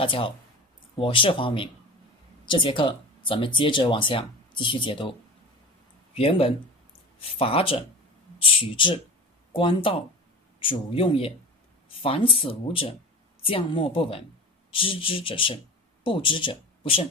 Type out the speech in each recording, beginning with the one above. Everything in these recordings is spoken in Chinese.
大家好，我是黄明。这节课咱们接着往下继续解读原文：法者，取之，官道，主用也。凡此五者，将莫不闻。知之者胜，不知者不胜。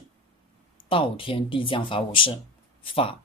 道天地将法五事，法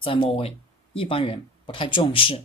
在末位，一般人不太重视。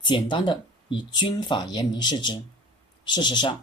简单的以军法严明视之。事实上，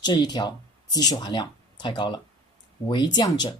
这一条技术含量太高了。为将者，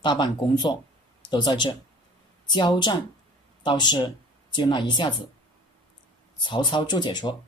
大半工作都在这。交战倒是就那一下子。曹操注解说：“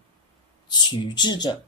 取智者，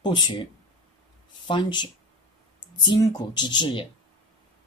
不取，方之，筋骨之治也；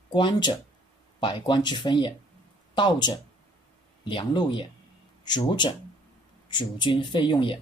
官者，百官之分也；道者，良路也；主者，主军费用也。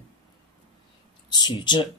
取之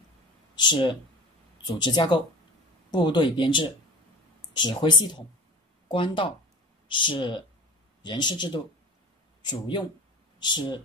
是组织架构、部队编制、指挥系统；官道是人事制度；主用是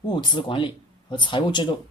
物资管理和财务制度；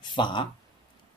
法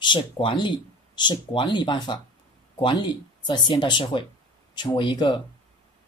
是管理，是管理办法。管理在现代社会成为一个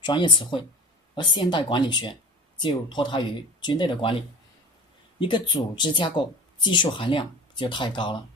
专业词汇，而现代管理学就脱胎于军队的管理。一个组织架构技术含量就太高了，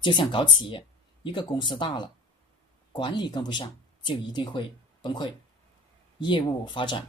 就像搞企业，一个公司大了，管理跟不上就一定会崩溃。业务发展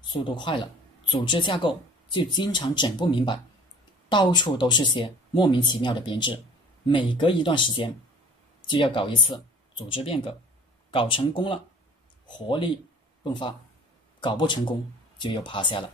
速度快了，组织架构就经常整不明白，到处都是些莫名其妙的编制，每隔一段时间就要搞一次。组织变革，搞成功了，活力迸发；搞不成功，就又趴下了。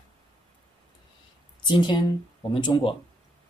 今天我们中国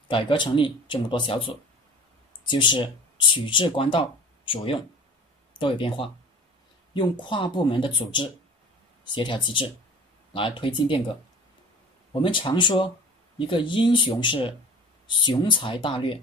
改革成立这么多小组，就是取治官道主用都有变化，用跨部门的组织协调机制来推进变革。我们常说一个英雄是雄才大略。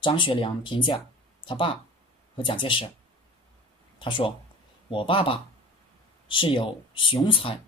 张学良评价他爸和蒋介石。他说：“我爸爸是有雄才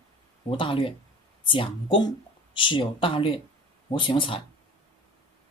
无大略，蒋公是有大略无雄才。”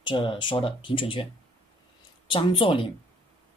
这说的挺准确。张作霖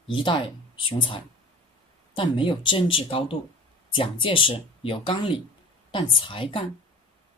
一代雄才，但没有政治高度；蒋介石有纲领，但才干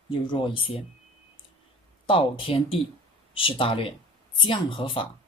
又弱一些。道天地是大略，将和法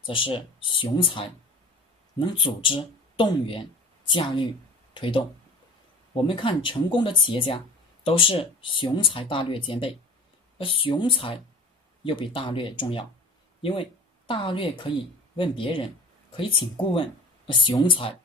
则是雄才，能组织动员。驾驭推动，我们看成功的企业家都是雄才大略兼备，而雄才又比大略重要，因为大略可以问别人，可以请顾问，而雄才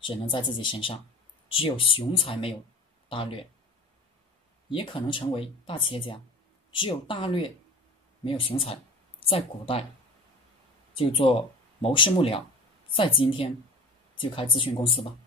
只能在自己身上。只有雄才没有大略，也可能成为大企业家。只有大略没有雄才，在古代就做谋士幕僚，在今天就开咨询公司吧。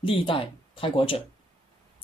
历代开国者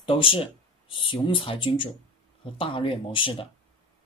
都是雄才君主和大略谋士的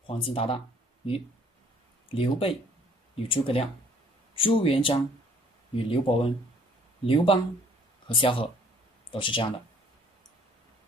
黄金搭档，与刘备与诸葛亮、朱元璋与刘伯温、刘邦和萧何都是这样的。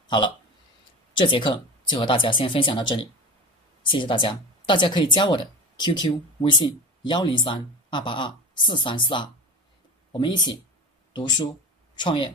好了，这节课就和大家先分享到这里，谢谢大家。大家可以加我的 QQ 微信幺零三二八二四三四二，我们一起读书创业。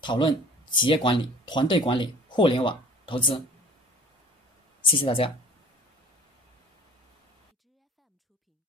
讨论企业管理、团队管理、互联网投资。谢谢大家。